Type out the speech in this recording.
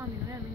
mommy, no,